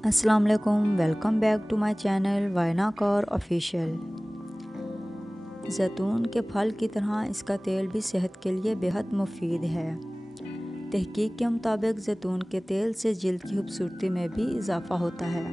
अस्सलाम वालेकुम welcome back to my channel Wayna Kaur official जैतून के फल की तरह इसका तेल भी सेहत के लिए बेहद मुफीद है। तहकीक के मुताबिक जैतून के तेल से जल्द की खूबसूरती में भी इजाफ़ा होता है।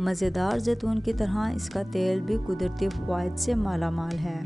मज़ेदार जैतून की तरह इसका तेल भी कुदरती फ़वाद से माला माल है।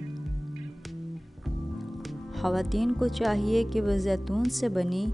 ख़वातीन को चाहिए कि वह जैतून से बनी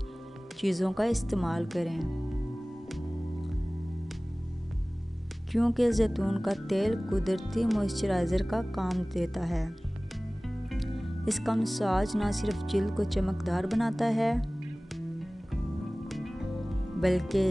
चीज़ों का इस्तेमाल करें। क्योंकि जैतून का तेल कुदरती मॉइस्चराइज़र का काम देता है। इसका मसाज ना सिर्फ़ जिल्द को चमकदार बनाता है, बल्कि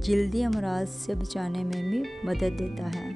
जल्दी अमराज से बचाने में भी मदद देता है।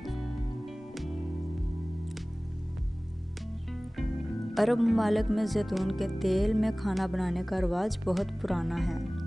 अरब ममालक में जैतून के तेल में खाना बनाने का रवाज बहुत पुराना है।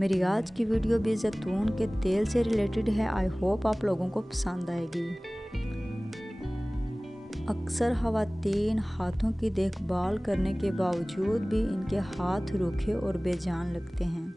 मेरी आज की वीडियो भी जैतून के तेल से रिलेटेड है। आई होप आप लोगों को पसंद आएगी। अक्सर खातन हाथों की देखभाल करने के बावजूद भी इनके हाथ रूखे और बेजान लगते हैं।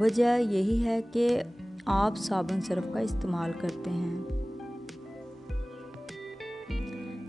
वजह यही है कि आप साबुन सर्फ का इस्तेमाल करते हैं।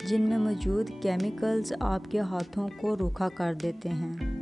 जिनमें मौजूद केमिकल्स आपके हाथों को रूखा कर देते हैं।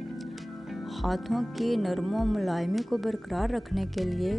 हाथों की नरमो मुलायमी को बरकरार रखने के लिए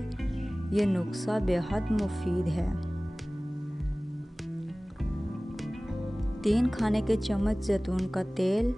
ये नुस्खा बेहद मुफीद है। तीन खाने के चम्मच जैतून का तेल,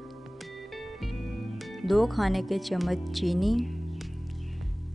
दो खाने के चम्मच चीनी,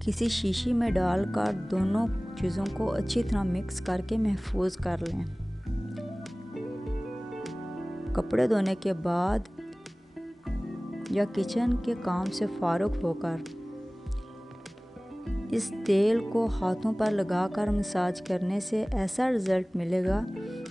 किसी शीशी में डालकर दोनों चीज़ों को अच्छी तरह मिक्स करके महफूज कर लें। कपड़े धोने के बाद या किचन के काम से फारुग होकर। इस तेल को हाथों पर लगाकर मसाज करने से ऐसा रिज़ल्ट मिलेगा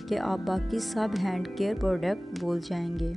कि आप बाकी सब हैंड केयर प्रोडक्ट भूल जाएँगे।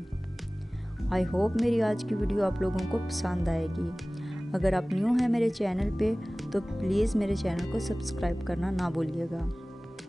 आई होप मेरी आज की वीडियो आप लोगों को पसंद आएगी। अगर आप न्यू हैं मेरे चैनल पे तो प्लीज़ मेरे चैनल को सब्सक्राइब करना ना भूलिएगा।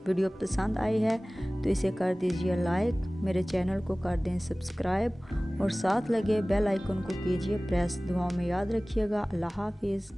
वीडियो पसंद आई है तो इसे कर दीजिए लाइक मेरे चैनल को कर दें सब्सक्राइब और साथ लगे बेल आइकन को कीजिए, प्रेस दुआओं में याद रखिएगा। अल्लाह हाफिज़।